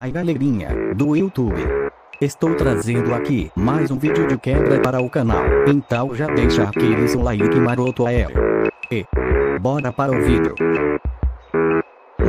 Ai galerinha, do YouTube. Estou trazendo aqui mais um vídeo de quebra para o canal, então já deixa aquele seu like maroto aéreo. E bora para o vídeo.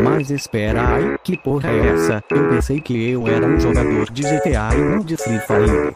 Mas espera ai, que porra é essa? Eu pensei que eu era um jogador de GTA e não de Free Fire.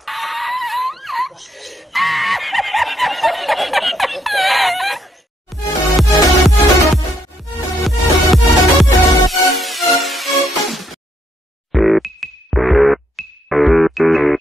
Thank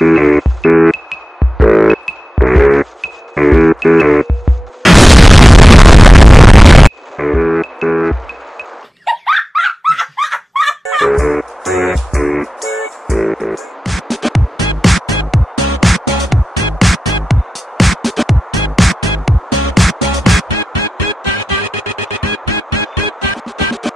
you.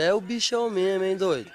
Você é o bichão mesmo, hein, doido?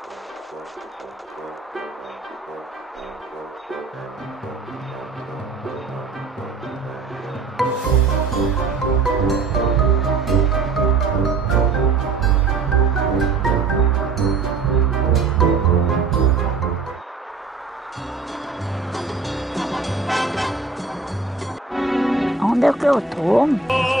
Onde é que eu tô?